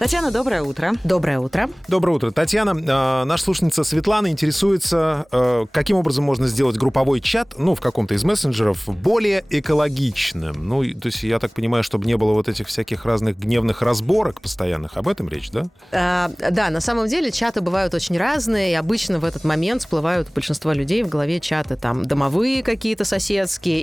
Татьяна, доброе утро. Доброе утро. Доброе утро. Татьяна, э, наша слушательница Светлана интересуется, э, каким образом можно сделать групповой чат, ну, в каком-то из мессенджеров, более экологичным. Ну, то есть я так понимаю, чтобы не было вот этих всяких разных гневных разборок постоянных. Об этом речь, да? А, да, на самом деле чаты бывают очень разные, и обычно в этот момент всплывают у большинства людей в голове чаты там домовые какие-то соседские,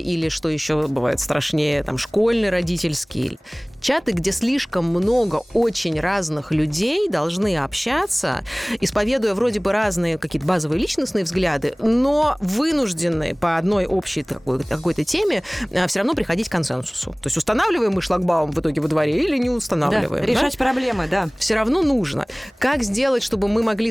или что еще бывает страшнее, там школьные, родительские. Чаты, где слишком много очень разных людей должны общаться, исповедуя вроде бы разные какие-то базовые личностные взгляды, но вынуждены по одной общей такой, какой-то теме все равно приходить к консенсусу. То есть устанавливаем мы шлагбаум в итоге во дворе или не Да, устанавливаем. да? решать проблемы, да. все равно нужно. Как сделать, чтобы мы могли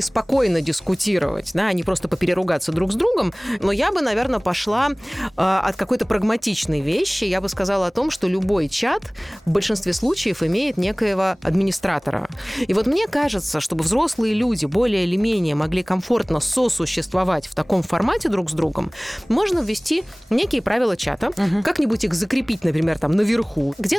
спокойно дискутировать, да, а не просто попереругаться друг с другом? Но я бы, наверное, пошла э, от какой-то прагматичной вещи. Я бы сказала о том, что любой чат в большинстве случаев имеет некоего администратора. И вот мне кажется, чтобы взрослые люди более или менее могли комфортно сосуществовать в таком формате друг с другом, можно ввести некие правила чата, как-нибудь их закрепить, например, там наверху, где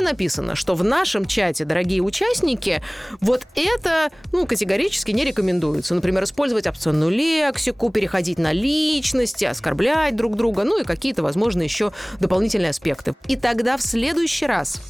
написано, что в нашем чате, дорогие участники, вот это, ну, категорически не рекомендуется. Например, использовать опционную лексику, переходить на личности, оскорблять друг друга, ну и какие-то, возможно, еще дополнительные аспекты. И тогда в следующий раз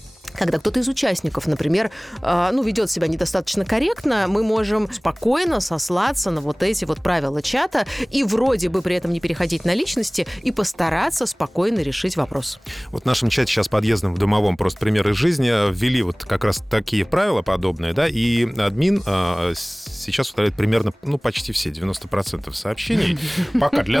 когда кто-то из участников, например, э, ну, ведет себя недостаточно корректно, мы можем спокойно сослаться на вот эти вот правила чата и вроде бы при этом не переходить на личности и постараться спокойно решить вопрос. Вот в нашем чате сейчас подъездом в домовом просто пример из жизни э, ввели вот как раз такие правила подобные, да, и админ э, сейчас удаляет примерно, ну, почти все, 90% сообщений. Пока, для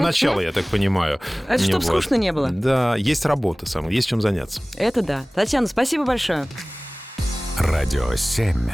начала, я так понимаю. Это чтоб Вот. скучно не было. Да, есть работа самая, есть чем заняться. Это да. Татьяна, спасибо большое. Радио 7.